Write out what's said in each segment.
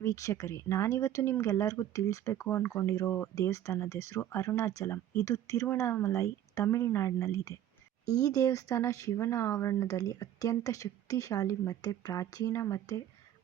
ವೀಕ್ಷಕರೇ, ನಾನಿವತ್ತು ನಿಮ್ಗೆಲ್ಲರಿಗೂ ತಿಳಿಸ್ಬೇಕು ಅಂದ್ಕೊಂಡಿರೋ ದೇವಸ್ಥಾನದ ಹೆಸರು ಅರುಣಾಚಲಂ. ಇದು ತಿರುವಣ್ಣಾಮಲೈ ತಮಿಳುನಾಡಿನಲ್ಲಿದೆ. ಈ ದೇವಸ್ಥಾನ ಶಿವನ ಆವರಣದಲ್ಲಿ ಅತ್ಯಂತ ಶಕ್ತಿಶಾಲಿ ಮತ್ತು ಪ್ರಾಚೀನ ಮತ್ತು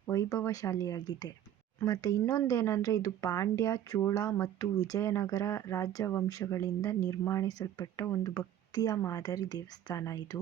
ವೈಭವಶಾಲಿಯಾಗಿದೆ. ಮತ್ತು ಇನ್ನೊಂದೇನೆಂದರೆ, ಇದು ಪಾಂಡ್ಯ, ಚೋಳ ಮತ್ತು ವಿಜಯನಗರ ರಾಜವಂಶಗಳಿಂದ ನಿರ್ಮಾಣಿಸಲ್ಪಟ್ಟ ಒಂದು ಭಕ್ತಿಯ ಮಾದರಿ ದೇವಸ್ಥಾನ ಇದು.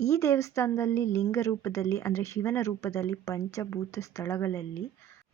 ಈ ದೇವಸ್ಥಾನದಲ್ಲಿ ಲಿಂಗ ರೂಪದಲ್ಲಿ, ಅಂದರೆ ಶಿವನ ರೂಪದಲ್ಲಿ ಪಂಚಭೂತ ಸ್ಥಳಗಳಲ್ಲಿ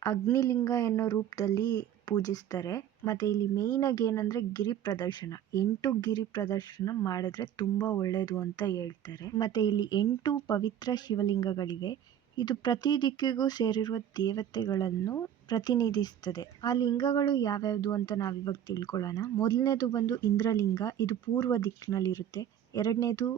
ಅಗ್ನಿಲಿಂಗ ಎನ್ನೋ ರೂಪದಲ್ಲಿ ಪೂಜಿಸ್ತಾರೆ. ಮತ್ತು ಇಲ್ಲಿ ಮೇಯ್ನಾಗಿ ಏನಂದರೆ ಗಿರಿ ಪ್ರದರ್ಶನ. ಎಂಟು ಗಿರಿ ಪ್ರದರ್ಶನ ಮಾಡಿದ್ರೆ ತುಂಬ ಒಳ್ಳೆಯದು ಅಂತ ಹೇಳ್ತಾರೆ. ಮತ್ತು ಇಲ್ಲಿ ಎಂಟು ಪವಿತ್ರ ಶಿವಲಿಂಗಗಳಿವೆ. ಇದು ಪ್ರತಿ ದಿಕ್ಕಿಗೂ ಸೇರಿರುವ ದೇವತೆಗಳನ್ನು ಪ್ರತಿನಿಧಿಸ್ತದೆ ಆ ಲಿಂಗಗಳು ಯಾವ್ಯಾವುದು ಅಂತ ನಾವಿವಾಗ ತಿಳ್ಕೊಳ್ಳೋಣ. ಮೊದಲನೇದು ಬಂದು ಇಂದ್ರಲಿಂಗ. ಇದು ಪೂರ್ವ ದಿಕ್ಕಿನಲ್ಲಿರುತ್ತೆ. ಎರಡನೇದು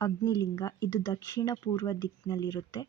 ಅಗ್ನಿಲಿಂಗ. ಇದು ದಕ್ಷಿಣ ಪೂರ್ವ ದಿಕ್ಕಿನಲ್ಲಿರುತ್ತೆ.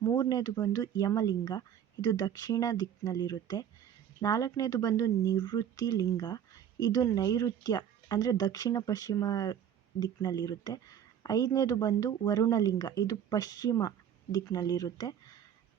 ಮೂರನೇದು ಬಂದು ಯಮಲಿಂಗ. ಇದು ದಕ್ಷಿಣ ದಿಕ್ಕಿನಲ್ಲಿರುತ್ತೆ. ನಾಲ್ಕನೇದು ಬಂದು ನಿವೃತ್ತಿ ಲಿಂಗ. ಇದು ನೈಋತ್ಯ, ಅಂದರೆ ದಕ್ಷಿಣ ಪಶ್ಚಿಮ ದಿಕ್ಕಿನಲ್ಲಿರುತ್ತೆ. ಐದನೇದು ಬಂದು ವರುಣಲಿಂಗ, ಇದು ಪಶ್ಚಿಮ ದಿಕ್ಕಿನಲ್ಲಿರುತ್ತೆ.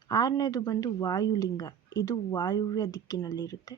ಆರನೇದು ಬಂದು ವಾಯುಲಿಂಗ, ಇದು ವಾಯುವ್ಯ ದಿಕ್ಕಿನಲ್ಲಿರುತ್ತೆ.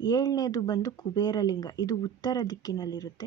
ಏಳನೇದು ಬಂದು ಕುಬೇರಲಿಂಗ, ಇದು ಉತ್ತರ ದಿಕ್ಕಿನಲ್ಲಿರುತ್ತೆ.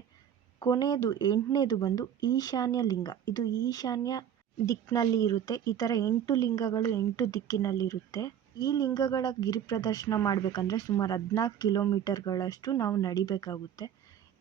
ಕೊನೆಯದು ಎಂಟನೇದು ಬಂದು ಈಶಾನ್ಯ ಲಿಂಗ, ಇದು ಈಶಾನ್ಯ ದಿಕ್ಕಿನಲ್ಲಿ ಇರುತ್ತೆ ಈ ಥರ ಎಂಟು ಲಿಂಗಗಳು ಎಂಟು ದಿಕ್ಕಿನಲ್ಲಿರುತ್ತೆ. ಈ ಲಿಂಗಗಳ ಗಿರಿ ಪ್ರದರ್ಶನ ಮಾಡಬೇಕಂದ್ರೆ ಸುಮಾರು ಹದಿನಾಲ್ಕು ಕಿಲೋಮೀಟರ್ಗಳಷ್ಟು ನಾವು ನಡಿಬೇಕಾಗುತ್ತೆ.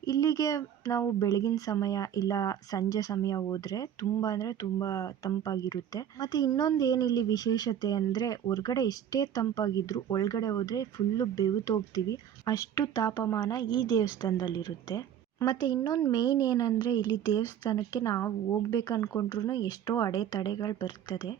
ಇಲ್ಲಿಗೆ ನಾವು ಬೆಳಗಿನ ಸಮಯ ಇಲ್ಲ ಸಂಜೆ ಸಮಯ ಹೋದರೆ ತುಂಬ ಅಂದರೆ ತುಂಬ ತಂಪಾಗಿರುತ್ತೆ. ಮತ್ತು ಇನ್ನೊಂದು ಏನು ಇಲ್ಲಿ ವಿಶೇಷತೆ ಅಂದರೆ ಹೊರ್ಗಡೆ ಎಷ್ಟೇ ತಂಪಾಗಿದ್ದರೂ ಒಳಗಡೆ ಹೋದರೆ ಫುಲ್ಲು ಬೆವ್ತೋಗ್ತೀವಿ ಅಷ್ಟು ತಾಪಮಾನ ಈ ದೇವಸ್ಥಾನದಲ್ಲಿರುತ್ತೆ. ಮತ್ತು ಇನ್ನೊಂದು ಮೇಯ್ನ್ ಏನಂದರೆ ಇಲ್ಲಿ ದೇವಸ್ಥಾನಕ್ಕೆ ನಾವು ಹೋಗ್ಬೇಕು ಅಂದ್ಕೊಂಡ್ರೂ ಎಷ್ಟೋ ಅಡೆತಡೆಗಳು ಬರ್ತದೆ.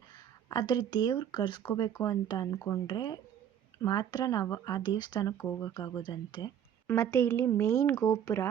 ಆದರೆ ದೇವ್ರು ಕರೆಸ್ಕೋಬೇಕು ಅಂತ ಅಂದ್ಕೊಂಡ್ರೆ ಮಾತ್ರ ನಾವು ಆ ದೇವಸ್ಥಾನಕ್ಕೆ ಹೋಗೋಕ್ಕಾಗೋದಂತೆ ಮತ್ತು ಇಲ್ಲಿ ಮೇಯ್ನ್ ಗೋಪುರ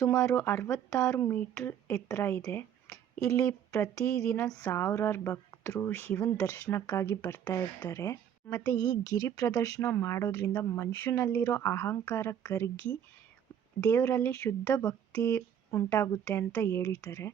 ಸುಮಾರು ಅರವತ್ತಾರು ಮೀಟ್ರ್ ಎತ್ತರ ಇದೆ. ಇಲ್ಲಿ ಪ್ರತಿದಿನ ಸಾವಿರಾರು ಭಕ್ತರು ಶಿವನ ದರ್ಶನಕ್ಕಾಗಿ ಬರ್ತಾ ಇರ್ತಾರೆ. ಮತ್ತು ಈ ಗಿರಿ ಪ್ರದರ್ಶನ ಮಾಡೋದ್ರಿಂದ ಮನುಷ್ಯನಲ್ಲಿರೋ ಅಹಂಕಾರ ಕರಗಿ ದೇವರಲ್ಲಿ ಶುದ್ಧ ಭಕ್ತಿ ಉಂಟಾಗುತ್ತೆ ಅಂತ ಹೇಳ್ತಾರೆ.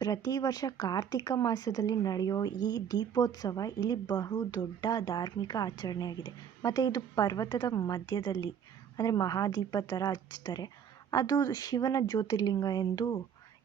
ಪ್ರತಿ ವರ್ಷ ಕಾರ್ತಿಕ ಮಾಸದಲ್ಲಿ ನಡೆಯೋ ಈ ದೀಪೋತ್ಸವ ಇಲ್ಲಿ ಬಹು ದೊಡ್ಡ ಧಾರ್ಮಿಕ ಆಚರಣೆಯಾಗಿದೆ. ಮತ್ತು ಇದು ಪರ್ವತದ ಮಧ್ಯದಲ್ಲಿ, ಅಂದರೆ ಮಹಾದೀಪ ಥರ ಹಚ್ತಾರೆ. ಅದು ಶಿವನ ಜ್ಯೋತಿರ್ಲಿಂಗ ಎಂದು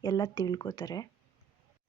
ಎಲ್ಲ ತಿಳ್ಕೊತಾರೆ.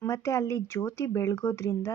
ಮತ್ತು ಅಲ್ಲಿ ಜ್ಯೋತಿ ಬೆಳಗೋದ್ರಿಂದ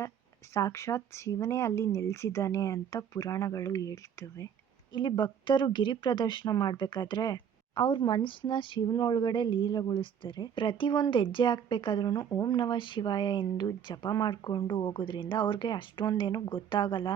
ಸಾಕ್ಷಾತ್ ಶಿವನೇ ಅಲ್ಲಿ ನೆಲೆಸಿದ್ದಾನೆ ಅಂತ ಪುರಾಣಗಳು ಹೇಳ್ತವೆ. ಇಲ್ಲಿ ಭಕ್ತರು ಗಿರಿ ಪ್ರದರ್ಶನ ಮಾಡಬೇಕಾದ್ರೆ ಅವ್ರ ಮನಸ್ಸನ್ನ ಶಿವನೊಳಗಡೆ ಲೀಲಗೊಳಿಸ್ತಾರೆ. ಪ್ರತಿ ಒಂದು ಹೆಜ್ಜೆ ಹಾಕ್ಬೇಕಾದ್ರೂ ಓಂ ನವ ಶಿವಾಯ ಎಂದು ಜಪ ಮಾಡಿಕೊಂಡು ಹೋಗೋದ್ರಿಂದ ಅವ್ರಿಗೆ ಅಷ್ಟೊಂದೇನು ಗೊತ್ತಾಗಲ್ಲ.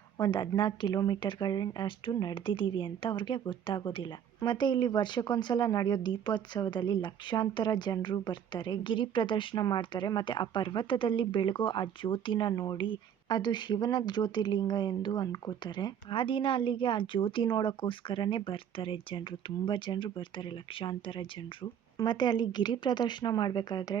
ಒಂದು ಹದಿನಾಲ್ಕು ಕಿಲೋಮೀಟರ್ಗಳಷ್ಟು ನಡೆದಿದ್ದೀವಿ ಅಂತ ಅವ್ರಿಗೆ ಗೊತ್ತಾಗೋದಿಲ್ಲ. ಮತ್ತು ಇಲ್ಲಿ ವರ್ಷಕ್ಕೊಂದ್ಸಲ ನಡೆಯೋ ದೀಪೋತ್ಸವದಲ್ಲಿ ಲಕ್ಷಾಂತರ ಜನರು ಬರ್ತಾರೆ. ಗಿರಿ ಪ್ರದರ್ಶನ ಮಾಡ್ತಾರೆ. ಮತ್ತು ಆ ಪರ್ವತದಲ್ಲಿ ಬೆಳಗೋ ಆ ಜ್ಯೋತಿನ ನೋಡಿ ಅದು ಶಿವನ ಜ್ಯೋತಿರ್ಲಿಂಗ ಎಂದು ಅನ್ಕೋತಾರೆ. ಆ ದಿನ ಅಲ್ಲಿಗೆ ಆ ಜ್ಯೋತಿ ನೋಡೋಕ್ಕೋಸ್ಕರನೇ ಬರ್ತಾರೆ ಜನರು. ತುಂಬ ಜನರು ಬರ್ತಾರೆ, ಲಕ್ಷಾಂತರ ಜನರು. ಮತ್ತು ಅಲ್ಲಿ ಗಿರಿ ಪ್ರದರ್ಶನ ಮಾಡಬೇಕಾದ್ರೆ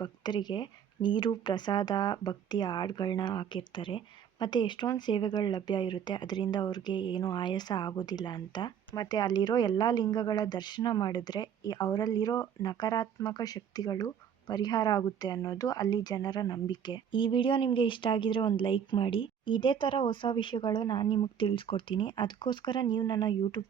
ಭಕ್ತರಿಗೆ ನೀರು, ಪ್ರಸಾದ ಭಕ್ತಿ ಹಾಡ್ಗಳನ್ನ ಹಾಕಿರ್ತಾರೆ. ಮತ್ತು ಎಷ್ಟೊಂದು ಸೇವೆಗಳು ಲಭ್ಯ ಇರುತ್ತೆ, ಅದರಿಂದ ಅವ್ರಿಗೆ ಏನೂ ಆಯಾಸ ಆಗೋದಿಲ್ಲ ಅಂತ. ಮತ್ತು ಅಲ್ಲಿರೋ ಎಲ್ಲ ಲಿಂಗಗಳ ದರ್ಶನ ಮಾಡಿದ್ರೆ ಅವರಲ್ಲಿರೋ ನಕಾರಾತ್ಮಕ ಶಕ್ತಿಗಳು ಪರಿಹಾರ ಆಗುತ್ತೆ ಅನ್ನೋದು ಅಲ್ಲಿ ಜನರ ನಂಬಿಕೆ. ಈ ವಿಡಿಯೋ ನಿಮಗೆ ಇಷ್ಟ ಆಗಿದ್ರೆ ಒಂದು ಲೈಕ್ ಮಾಡಿ. ಇದೇ ಥರ ಹೊಸ ವಿಷಯಗಳು ನಾನು ನಿಮಗೆ ತಿಳಿಸ್ಕೊಡ್ತೀನಿ. ಅದಕ್ಕೋಸ್ಕರ ನೀವು ನನ್ನ ಯೂಟ್ಯೂಬ್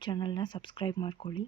ಚಾನಲ್ನ ಸಬ್ಸ್ಕ್ರೈಬ್ ಮಾಡ್ಕೊಳ್ಳಿ.